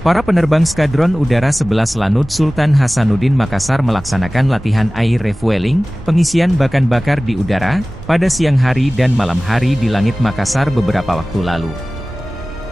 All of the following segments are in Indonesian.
Para penerbang Skadron Udara 11 Lanut Sultan Hasanuddin Makassar melaksanakan latihan air refueling, pengisian bakan bakar di udara, pada siang hari dan malam hari di langit Makassar beberapa waktu lalu.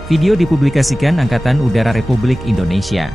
Video dipublikasikan Angkatan Udara Republik Indonesia.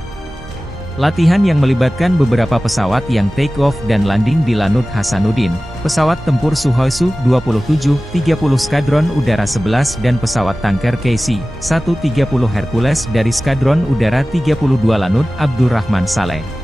Latihan yang melibatkan beberapa pesawat yang take off dan landing di Lanut Hasanuddin, pesawat tempur Suhoi Su-27, 30 Skadron Udara 11 dan pesawat tanker KC-130 Hercules dari Skadron Udara 32 Lanut Abdurrahman Saleh.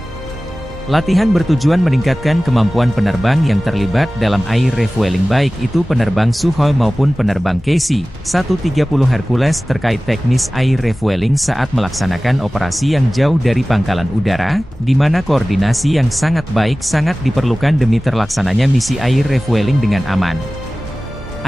Latihan bertujuan meningkatkan kemampuan penerbang yang terlibat dalam air refueling baik itu penerbang Sukhoi maupun penerbang KC-130 Hercules terkait teknis air refueling saat melaksanakan operasi yang jauh dari pangkalan udara, di mana koordinasi yang sangat baik sangat diperlukan demi terlaksananya misi air refueling dengan aman.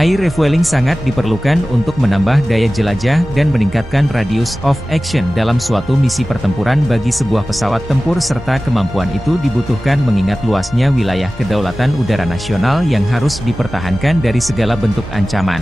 Air refueling sangat diperlukan untuk menambah daya jelajah dan meningkatkan radius of action dalam suatu misi pertempuran bagi sebuah pesawat tempur serta kemampuan itu dibutuhkan mengingat luasnya wilayah kedaulatan udara nasional yang harus dipertahankan dari segala bentuk ancaman.